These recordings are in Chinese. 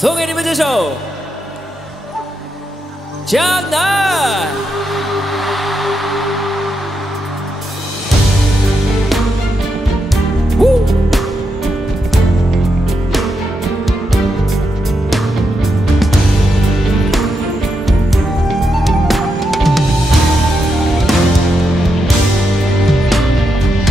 送给你们这首《江南》。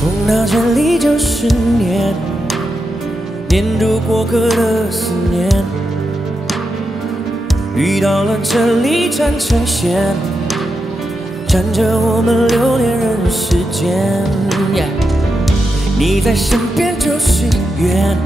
风那千里九十年，念住过客的思念。遇到了这里缠成线，缠着我们留恋人世间。你在身边就是缘，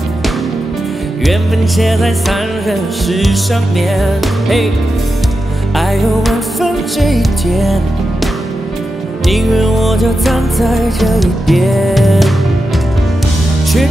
缘分写在三人世上面。嘿，爱有万分这一点。宁愿我就站在这一边，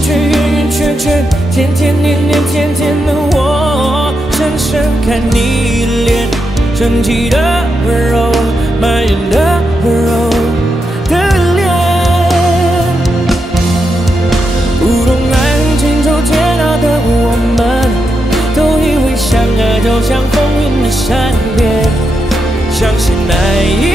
圈圈圆圆圈圈，天天年年天天的我，深深看你脸，生气的温柔，埋怨的温柔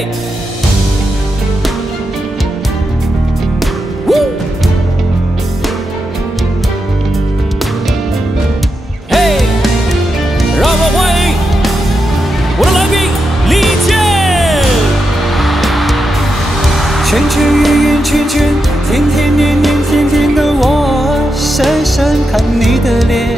耶！嘿，让我们欢迎我的来宾李健。圈圈圆圆圈圈，天天年年天天的我，深深看你的脸，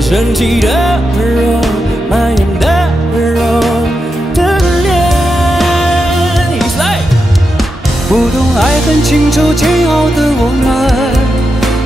生气的恨情仇煎熬的我们，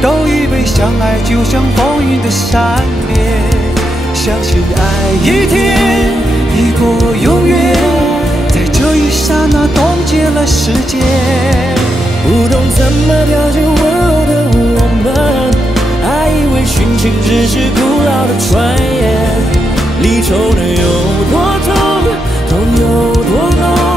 都以为相爱就像风云的善变，相信爱一天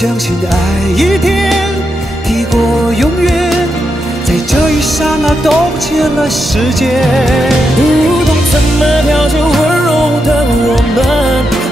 相信爱一天抵过永远，在这一刹那冻结了时间。不懂怎么表现温柔的我们，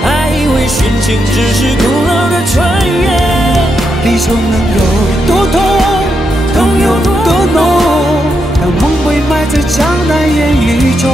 还以为殉情只是古老的传言。离愁能有多痛，痛有多浓？当梦被埋在江南烟雨中，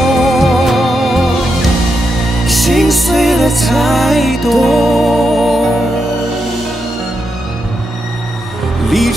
心碎了才懂。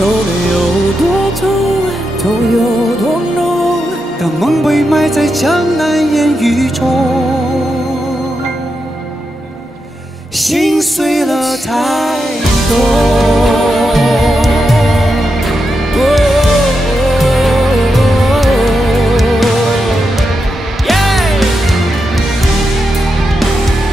离愁能有多痛，痛有多浓？当梦被埋在江南烟雨中，心碎了才懂。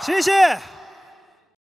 谢谢，